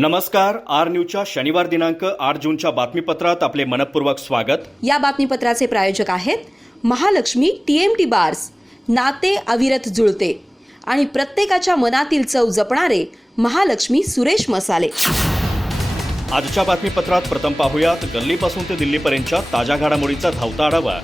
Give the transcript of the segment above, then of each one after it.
नमस्कार आर न्यूजच्या शनिवार दिनांक आठ जूनच्या बातमीपत्रात आपले मनपूर्वक स्वागत. या बातमीपत्राचे प्रायोजक आहेत Mahalakshmi T M T bars नाते अविरत जुळते आणि प्रत्येकाच्या मनातील चव जपणारे महालक्ष्मी सुरेश मसाले. आजच्या बातमीपत्रात प्रथम पाहुयात गल्लीपासून ते दिल्लीपर्यंतच्या ताज्या घडामोडीचा धावता आढावा.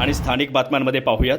आणि स्थानिक बातम्यांमध्ये पाहुयात.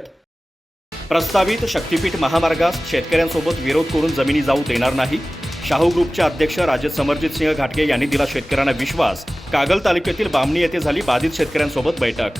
प्रस्तावित शक्तीपीठ महामार्गास शेतकऱ्यांसोबत विरोध करून जमिनी जाऊ देणार नाही. शाहू ग्रुपचे अध्यक्ष राजे समरजित सिंह घाटगे यांनी दिला शेतकऱ्यांना विश्वास. कागल तालुक्यातील बामणी येथे झाली बाधित शेतकऱ्यांसोबत बैठक.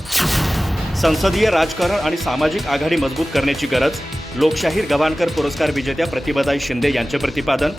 संसदीय राजकारण आणि सामाजिक आघाडी मजबूत करण्याची गरज. लोकशाहीर गव्हाणकर पुरस्कार विजेत्या प्रतिभाताई शिंदे यांचे प्रतिपादन.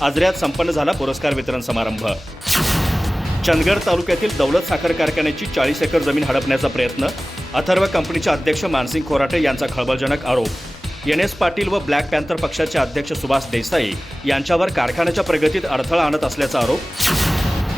आजऱ्यात संपन्न झाला पुरस्कार वितरण समारंभ. चंदगड तालुक्यातील दौलत साखर कारखान्याची चाळीस एकर जमीन हडपण्याचा प्रयत्न. अथर्व कंपनीचे अध्यक्ष मानसिंग खोराटे यांचा खळबळजनक आरोप. एन एस पाटील व ब्लॅक पॅन्थर पक्षाचे अध्यक्ष सुभाष देसाई यांच्यावर कारखान्याच्या प्रगतीत अडथळा आणत असल्याचा आरोप.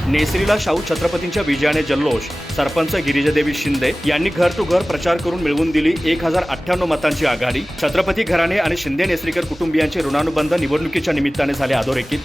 नेसरीला शाहू छत्रपतींच्या विजयाने जल्लोष सरपंच गिरिजादेवी शिंदे यांनी घर टू घर प्रचार करून मिळवून दिली एक हजार अठ्ठ्याण्णव मतांची आघाडी. छत्रपती घराणे आणि शिंदे नेसरीकर कुटुंबियांचे ऋणानुबंध निवडणुकीच्या निमित्ताने झाले अधोरेखित.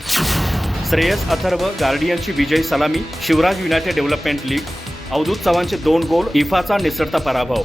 श्रेयस अथर्व गार्डियनची विजयी सलामी Shivraj united development league Avdhoot चव्हाणचे दोन गोल इफाचा निसरता पराभव.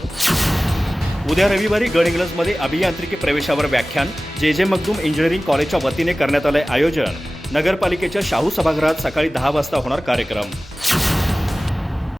उद्या रविवारी गड इंग्लजमध्ये अभियांत्रिकी प्रवेशावर व्याख्यान जे जे मगदूम इंजिनिअरिंग कॉलेजच्या वतीने करण्यात आलंय आयोजन. नगरपालिकेच्या शाहू सभागृहात सकाळी दहा वाजता होणार कार्यक्रम.